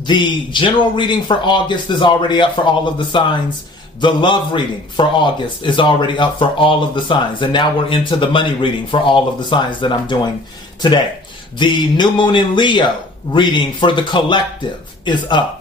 the general reading for August is already up for all of the signs. The love reading for August is already up for all of the signs. And now we're into the money reading for all of the signs that I'm doing today. The new moon in Leo reading for the collective is up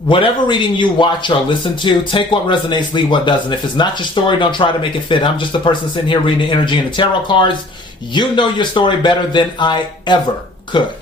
whatever reading you watch or listen to, take what resonates, leave what doesn't. If it's not your story, don't try to make it fit. I'm just a person sitting here reading the energy and the tarot cards. You know your story better than I ever could.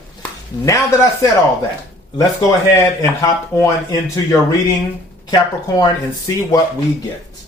Now that I said all that, let's go ahead and hop on into your reading, Capricorn, and see what we get.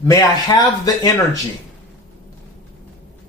May I have the energy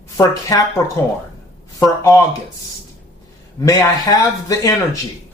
for Capricorn for August? May I have the energy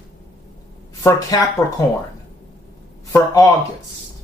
for Capricorn for August.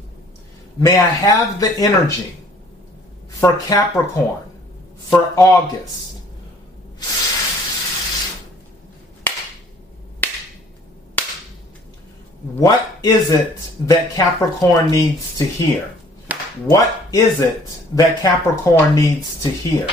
May I have the energy for Capricorn for August. What is it that Capricorn needs to hear? What is it that Capricorn needs to hear?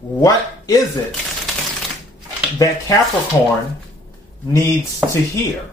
What is it that Capricorn needs to hear?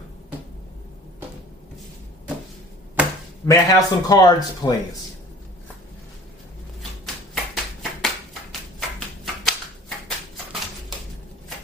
May I have some cards, please?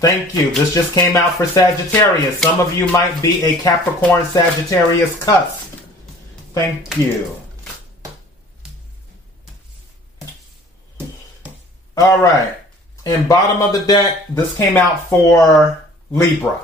Thank you. This just came out for Sagittarius. Some of you might be a Capricorn Sagittarius cusp. Thank you. All right. And bottom of the deck, this came out for Libra.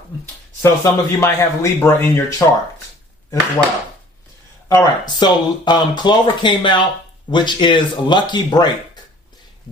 So some of you might have Libra in your chart as well. All right, so um, Clover came out, which is Lucky Break,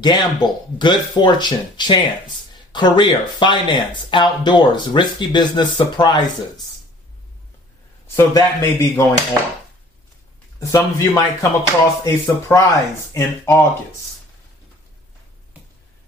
Gamble, Good Fortune, Chance, Career, Finance, Outdoors, Risky Business, Surprises. So that may be going on. Some of you might come across a surprise in August.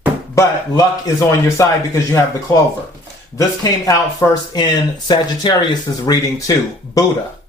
But luck is on your side because you have the Clover. This came out first in Sagittarius's reading too, Buddha.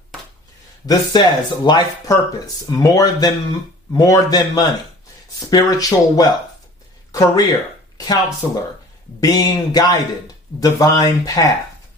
This says life purpose, more than more than money, spiritual wealth, career, counselor, being guided, divine path.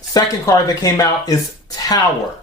Second card that came out is Tower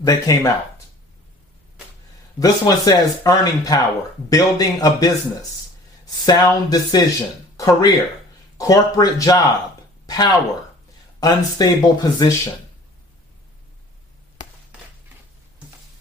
that came out. This one says earning power, building a business, sound decision, career, corporate job, power, unstable position.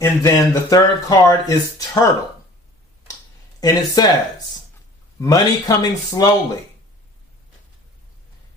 And then the third card is Turtle. And it says, money coming slowly,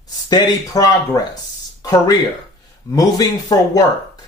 steady progress, career, moving for work,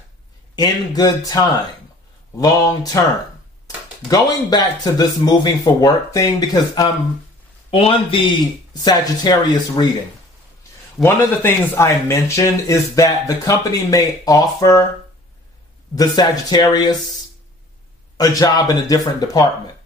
in good time, long term. Going back to this moving for work thing, because I'm on the Sagittarius reading, one of the things I mentioned is that the company may offer the Sagittarius a job in a different department.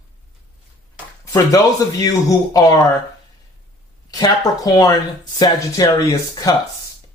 For those of you who are Capricorn Sagittarius cusp,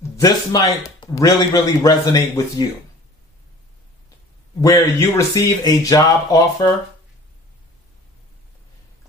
this might really, really resonate with you. Where you receive a job offer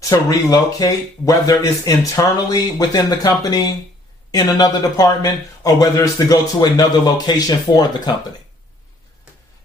to relocate, whether it's internally within the company in another department or whether it's to go to another location for the company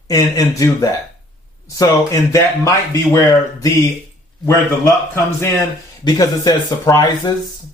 and and do that. So and that might be where the where the luck comes in because it says surprises.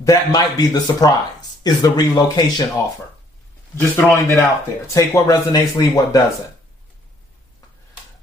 That might be the surprise is the relocation offer. Just throwing it out there. Take what resonates, leave what doesn't.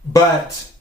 But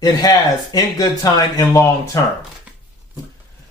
it has in good time and long term.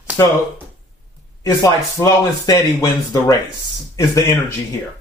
So it's like slow and steady wins the race, is the energy here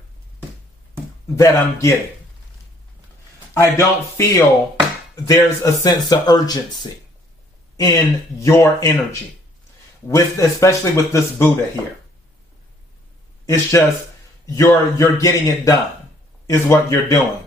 that I'm getting. I don't feel there's a sense of urgency in your energy. with especially with this Buddha here. It's just you're you're getting it done is what you're doing.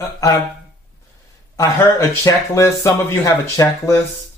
Uh, I I heard a checklist. Some of you have a checklist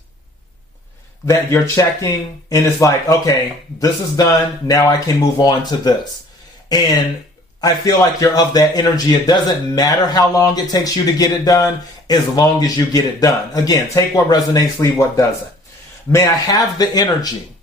that you're checking, and it's like, okay, this is done. Now I can move on to this. And I feel like you're of that energy. It doesn't matter how long it takes you to get it done, as long as you get it done. Again, take what resonates, leave what doesn't. May I have the energy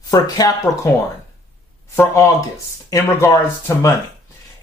for Capricorn for August in regards to money.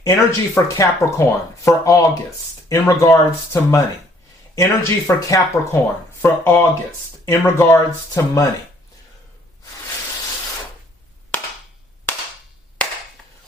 Energy for Capricorn for August in regards to money. Energy for Capricorn for August in regards to money.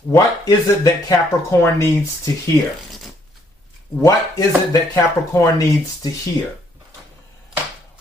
What is it that Capricorn needs to hear? What is it that Capricorn needs to hear?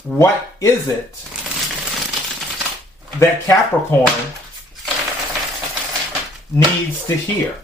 What is it that Capricorn needs to hear?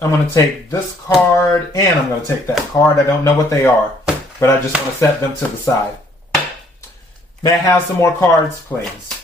I'm going to take this card and I'm going to take that card. I don't know what they are, but I just want to set them to the side. May I have some more cards, please?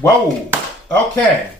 Whoa. Okay.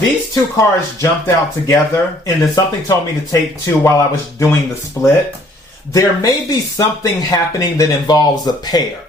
These two cards jumped out together, and then something told me to take two while I was doing the split. There may be something happening that involves a pair.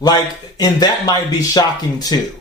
Like, and that might be shocking too,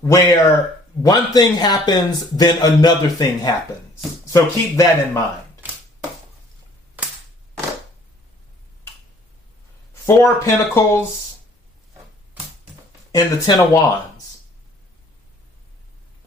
where one thing happens, then another thing happens. So keep that in mind. Four Pentacles and the Ten of Wands.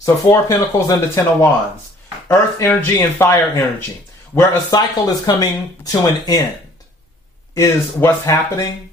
So four pentacles and the ten of wands. Earth energy and fire energy. Where a cycle is coming to an end is what's happening.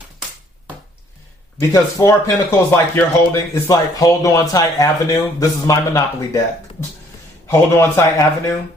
Because four pentacles, like you're holding, it's like hold on tight avenue. This is my Monopoly deck. hold on tight avenue.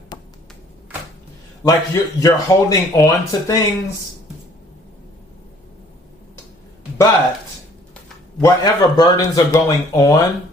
Like you're, you're holding on to things. But whatever burdens are going on,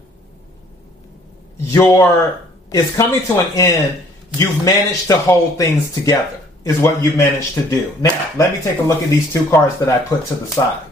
your it's coming to an end. You've managed to hold things together, is what you've managed to do. Now, let me take a look at these two cards that I put to the side.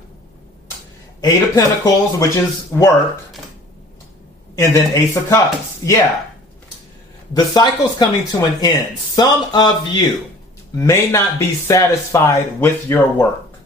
Eight of Pentacles, which is work, and then Ace of Cups. Yeah. The cycle's coming to an end. Some of you may not be satisfied with your work.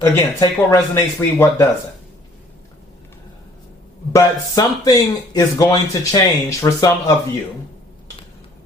Again, take what resonates, leave what doesn't. But something is going to change for some of you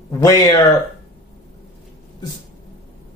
where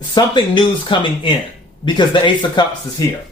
something new's coming in because the Ace of Cups is here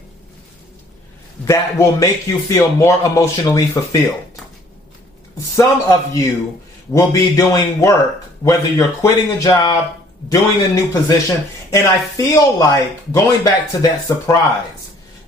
that will make you feel more emotionally fulfilled. Some of you will be doing work, whether you're quitting a job, doing a new position, and I feel like going back to that surprise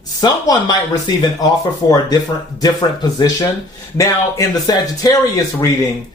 someone might receive an offer for a different different position. Now, in the Sagittarius reading,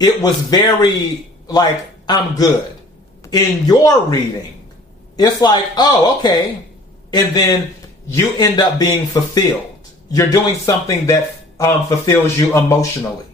it was very like I'm good. In your reading, it's like, oh, okay. And then you end up being fulfilled. You're doing something that um, fulfills you emotionally.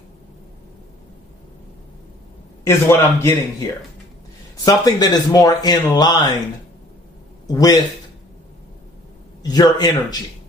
Is what I'm getting here. Something that is more in line with your energy.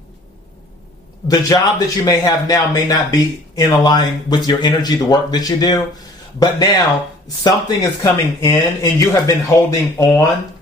The job that you may have now may not be in line with your energy, the work that you do, but now something is coming in and you have been holding on,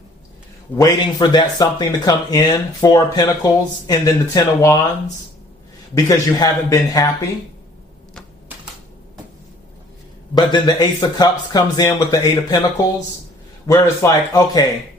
waiting for that something to come in, Four Pentacles and then the Ten of Wands, because you haven't been happy. But then the Ace of Cups comes in with the Eight of Pentacles, where it's like, okay,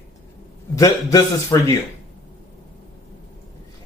th- this is for you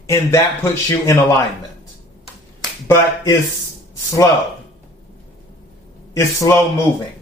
and that puts you in alignment. But it's slow. It's slow moving,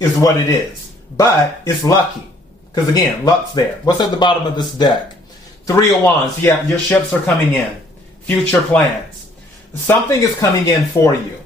is what it is. But it's lucky. Because again, luck's there. What's at the bottom of this deck? Three of Wands. Yeah, your ships are coming in. Future plans. Something is coming in for you.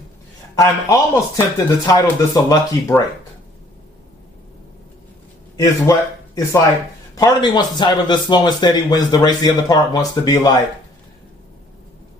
I'm almost tempted to title this a lucky break. Is what it's like part of me wants to title of this slow and steady wins the race. The other part wants to be like,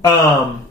um,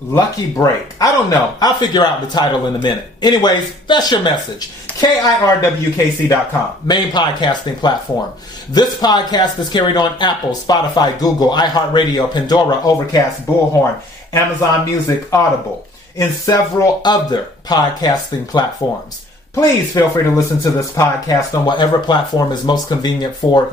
Lucky Break. I don't know. I'll figure out the title in a minute. Anyways, that's your message. KIRWKC.com, main podcasting platform. This podcast is carried on Apple, Spotify, Google, iHeartRadio, Pandora, Overcast, Bullhorn, Amazon Music, Audible, and several other podcasting platforms. Please feel free to listen to this podcast on whatever platform is most convenient for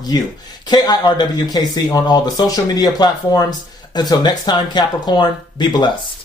you. KIRWKC on all the social media platforms. Until next time, Capricorn, be blessed.